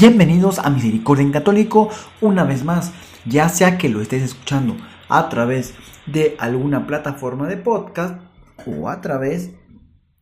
Bienvenidos a Misericordia en Católico una vez más, ya sea que lo estés escuchando a través de alguna plataforma de podcast o a través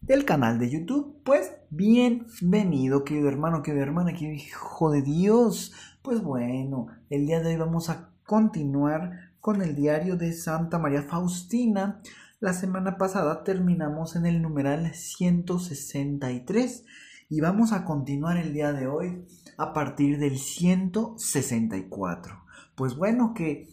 del canal de YouTube. Pues bienvenido, querido hermano, querido hermana, querido hijo de Dios. Pues bueno, el día de hoy vamos a continuar con el diario de Santa María Faustina. La semana pasada terminamos en el numeral 163 y vamos a continuar el día de hoy a partir del 164. Pues bueno, que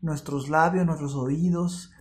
nuestros labios, nuestros oídos,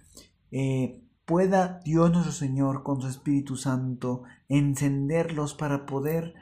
eh, pueda Dios nuestro Señor con su Espíritu Santo encenderlos para poder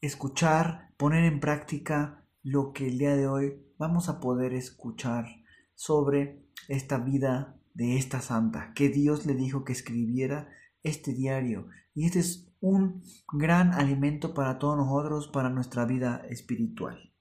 escuchar, poner en práctica lo que el día de hoy vamos a poder escuchar sobre esta vida de esta santa, que Dios le dijo que escribiera este diario. Y este es un gran alimento para todos nosotros, para nuestra vida espiritual.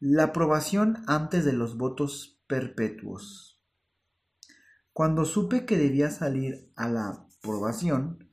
La aprobación antes de los votos perpetuos. Cuando supe que debía salir a la probación,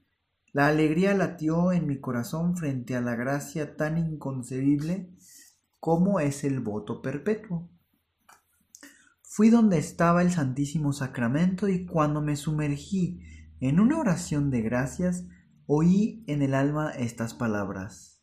la alegría latió en mi corazón frente a la gracia tan inconcebible como es el voto perpetuo. Fui donde estaba el Santísimo Sacramento y cuando me sumergí en una oración de gracias, oí en el alma estas palabras.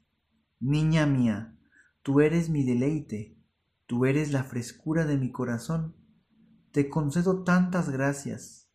Niña mía, tú eres mi deleite, tú eres la frescura de mi corazón te concedo tantas gracias,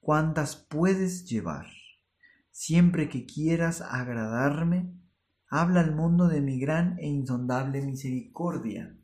cuantas puedes llevar. Siempre que quieras agradarme, habla al mundo de mi gran e insondable misericordia.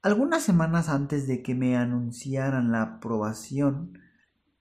Algunas semanas antes de que me anunciaran la aprobación,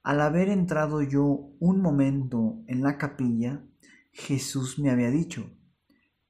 al haber entrado yo un momento en la capilla, Jesús me había dicho,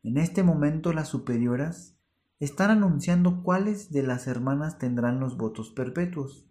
en este momento las superioras están anunciando cuáles de las hermanas tendrán los votos perpetuos.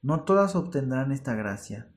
No todas obtendrán esta gracia,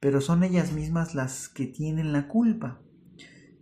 pero son ellas mismas las que tienen la culpa.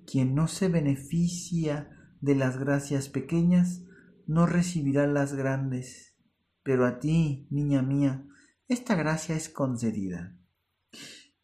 Quien no se beneficia de las gracias pequeñas, no recibirá las grandes. Pero a ti, niña mía, esta gracia es concedida.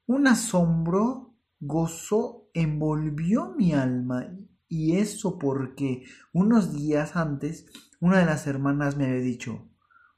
Un asombro, gozo envolvió mi alma y eso porque unos días antes una de las hermanas me había dicho,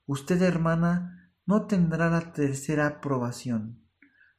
usted hermana no tendrá la tercera aprobación.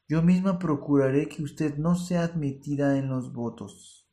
Yo misma procuraré que usted no sea admitida en los votos.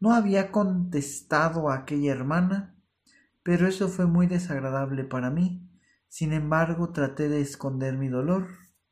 No había contestado a aquella hermana, pero eso fue muy desagradable para mí. Sin embargo, traté de esconder mi dolor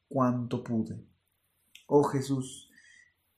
cuanto pude. Oh Jesús,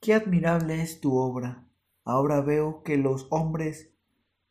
qué admirable es tu obra Ahora veo que los hombres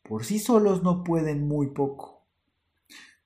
por sí solos no pueden muy poco,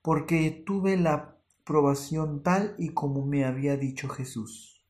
porque tuve la probación tal y como me había dicho Jesús.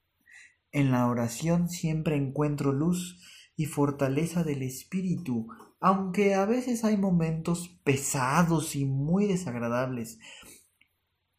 En la oración siempre encuentro luz y fortaleza del espíritu, aunque a veces hay momentos pesados y muy desagradables,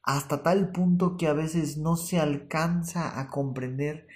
hasta tal punto que a veces no se alcanza a comprender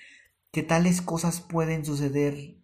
que tales cosas pueden suceder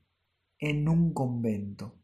en un convento.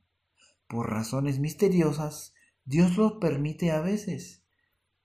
Por razones misteriosas, Dios lo permite a veces,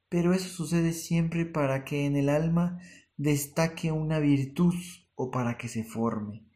pero eso sucede siempre para que en el alma destaque una virtud o para que se forme.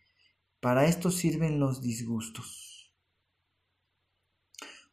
Para esto sirven los disgustos.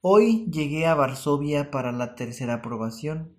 Hoy llegué a Varsovia para la tercera aprobación,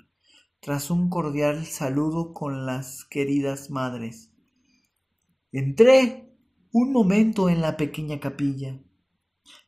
tras un cordial saludo con las queridas madres. Entré un momento en la pequeña capilla.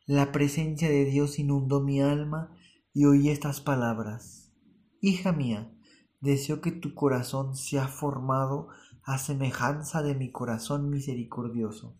La presencia de Dios inundó mi alma y oí estas palabras. Hija mía, deseo que tu corazón sea formado a semejanza de mi corazón misericordioso.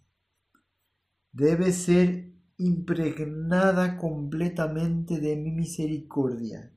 Debe ser impregnada completamente de mi misericordia.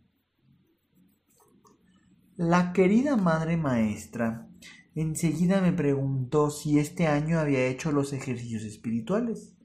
La querida Madre Maestra Enseguida me preguntó si este año había hecho los ejercicios espirituales.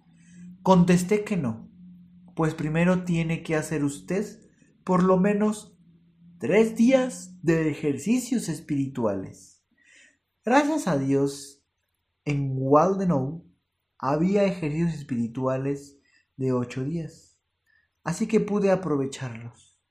Contesté que no. pues primero tiene que hacer usted por lo menos tres días de ejercicios espirituales. Gracias a Dios, en Waldenow había ejercicios espirituales de ocho días, así que pude aprovecharlos.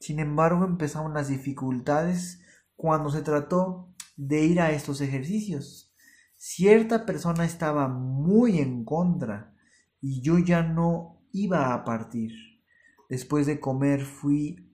Sin embargo, empezaron las dificultades cuando se trató de ir a estos ejercicios. Cierta persona estaba muy en contra y yo ya no iba a partir. Después de comer fui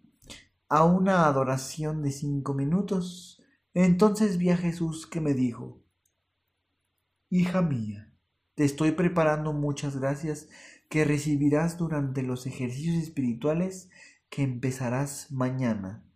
a una adoración de cinco minutos. Entonces vi a Jesús que me dijo, Hija mía, te estoy preparando muchas gracias que recibirás durante los ejercicios espirituales que empezarás mañana.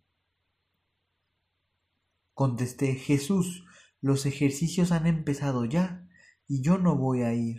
Contesté, Jesús, los ejercicios han empezado ya y yo no voy a ir.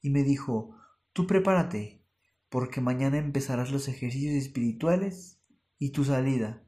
Y me dijo, tú prepárate, porque mañana empezarás los ejercicios espirituales y tu salida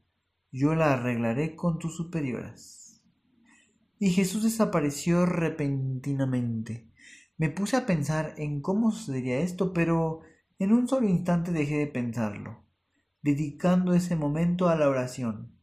yo la arreglaré con tus superioras. Y Jesús desapareció repentinamente. Me puse a pensar en cómo sucedería esto, pero en un solo instante dejé de pensarlo, dedicando ese momento a la oración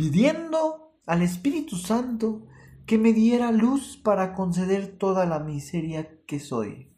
pidiendo al Espíritu Santo que me diera luz para conceder toda la miseria que soy.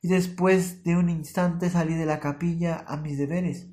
Y después de un instante salí de la capilla a mis deberes.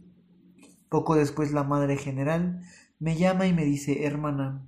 Poco después la Madre General me llama y me dice, hermana,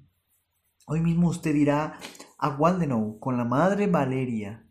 hoy mismo usted irá a Waldenow con la Madre Valeria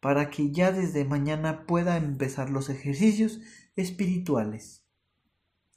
para que ya desde mañana pueda empezar los ejercicios espirituales.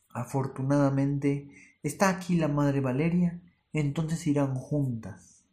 Afortunadamente, Está aquí la madre Valeria, entonces irán juntas.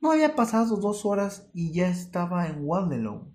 No había pasado dos horas y ya estaba en Wandelow.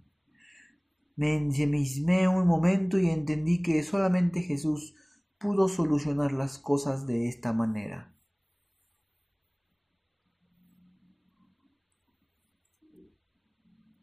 Me ensimismé un momento y entendí que solamente Jesús pudo solucionar las cosas de esta manera.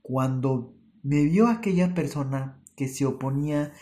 Cuando me vio aquella persona que se oponía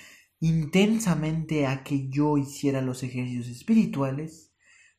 intensamente a que yo hiciera los ejercicios espirituales,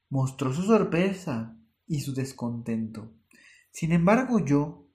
mostró su sorpresa y su descontento. Sin embargo, yo,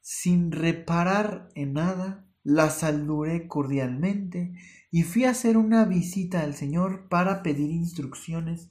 sin reparar en nada, la saludé cordialmente y fui a hacer una visita al Señor para pedir instrucciones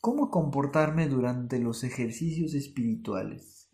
cómo comportarme durante los ejercicios espirituales.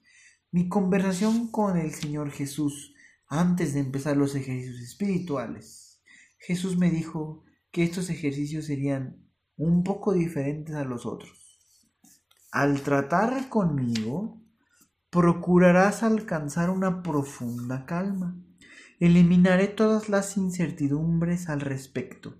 Mi conversación con el Señor Jesús antes de empezar los ejercicios espirituales, Jesús me dijo que estos ejercicios serían un poco diferentes a los otros. Al tratar conmigo, procurarás alcanzar una profunda calma. Eliminaré todas las incertidumbres al respecto.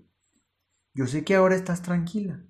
Yo sé que ahora estás tranquila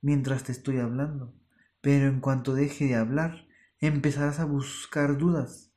mientras te estoy hablando, pero en cuanto deje de hablar, empezarás a buscar dudas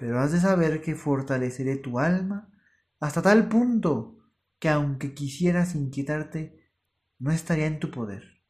pero has de saber que fortaleceré tu alma hasta tal punto que aunque quisieras inquietarte, no estaría en tu poder.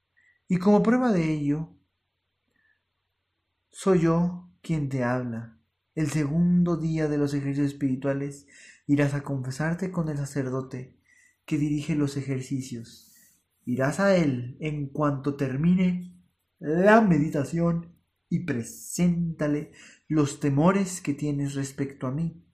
Y como prueba de ello, soy yo quien te habla. El segundo día de los ejercicios espirituales irás a confesarte con el sacerdote que dirige los ejercicios. Irás a él en cuanto termine la meditación y preséntale los temores que tienes respecto a mí,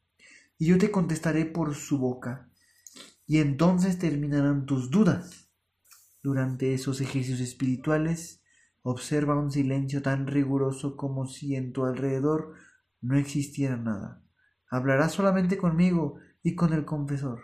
y yo te contestaré por su boca, y entonces terminarán tus dudas. Durante esos ejercicios espirituales, observa un silencio tan riguroso como si en tu alrededor no existiera nada. Hablarás solamente conmigo y con el confesor.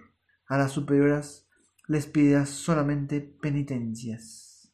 A las superioras les pidas solamente penitencias.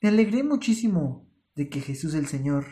Me alegré muchísimo de que Jesús el Señor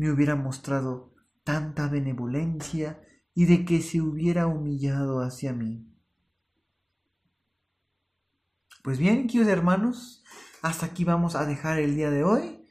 me hubiera mostrado tanta benevolencia y de que se hubiera humillado hacia mí. Pues bien, queridos hermanos, hasta aquí vamos a dejar el día de hoy.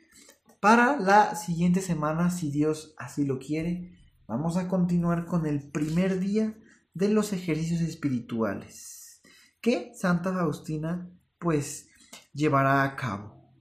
Para la siguiente semana, si Dios así lo quiere, vamos a continuar con el primer día de los ejercicios espirituales que Santa Faustina pues llevará a cabo.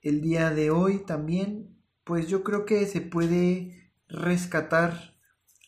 El día de hoy también pues yo creo que se puede rescatar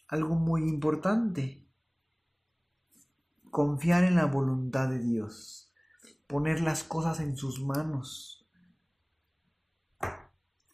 algo muy importante. Confiar en la voluntad de Dios, poner las cosas en sus manos.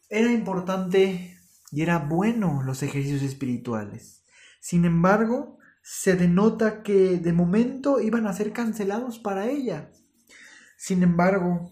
Era importante y era bueno los ejercicios espirituales. Sin embargo, se denota que de momento iban a ser cancelados para ella. Sin embargo,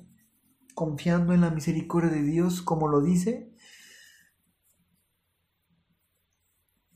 confiando en la misericordia de Dios, como lo dice,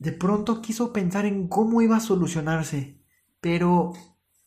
de pronto quiso pensar en cómo iba a solucionarse, pero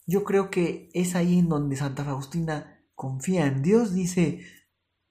yo creo que es ahí en donde Santa Faustina confía en Dios, dice,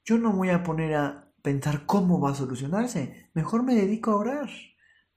yo no voy a poner a pensar cómo va a solucionarse, mejor me dedico a orar.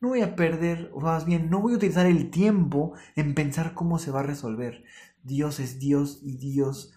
No voy a perder, o más bien, no voy a utilizar el tiempo en pensar cómo se va a resolver. Dios es Dios y Dios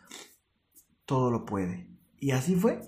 todo lo puede. Y así fue.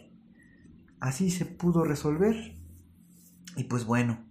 Así se pudo resolver. Y pues bueno,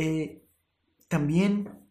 eh, también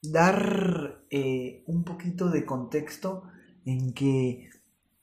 dar eh, un poquito de contexto en que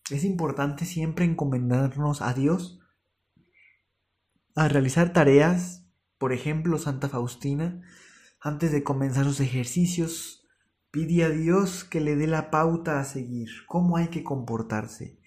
es importante siempre encomendarnos a Dios, a realizar tareas, por ejemplo, Santa Faustina, antes de comenzar sus ejercicios, pide a Dios que le dé la pauta a seguir, cómo hay que comportarse.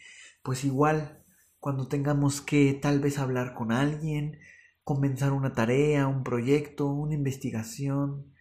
Pues igual, cuando tengamos que tal vez hablar con alguien, comenzar una tarea, un proyecto, una investigación,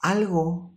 algo,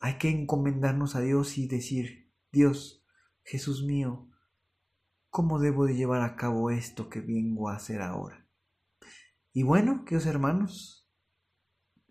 hay que encomendarnos a Dios y decir, Dios, Jesús mío, ¿cómo debo de llevar a cabo esto que vengo a hacer ahora? Y bueno, queridos hermanos,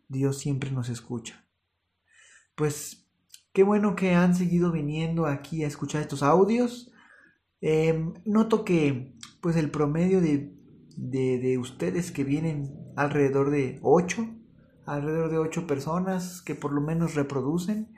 Dios siempre nos escucha. Pues qué bueno que han seguido viniendo aquí a escuchar estos audios. Em, noto que pues el promedio de de, ustedes que vienen alrededor de 8, alrededor de 8 personas que por lo menos reproducen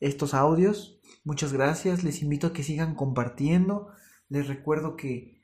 estos audios. Muchas gracias, les invito a que sigan compartiendo. Les recuerdo que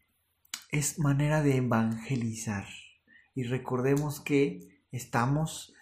es manera de evangelizar. Y recordemos que estamos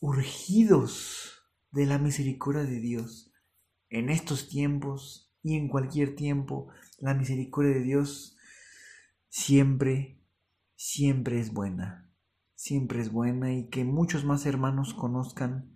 urgidos de la misericordia de Dios. En estos tiempos y en cualquier tiempo, la misericordia de Dios siempre siempre es buena, siempre es buena y que muchos más hermanos conozcan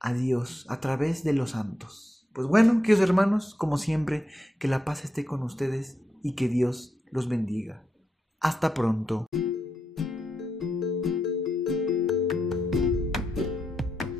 a Dios a través de los santos. Pues bueno, queridos hermanos, como siempre, que la paz esté con ustedes y que Dios los bendiga. Hasta pronto.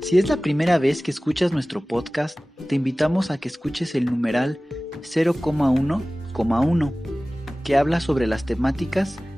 Si es la primera vez que escuchas nuestro podcast, te invitamos a que escuches el numeral 0,1,1, que habla sobre las temáticas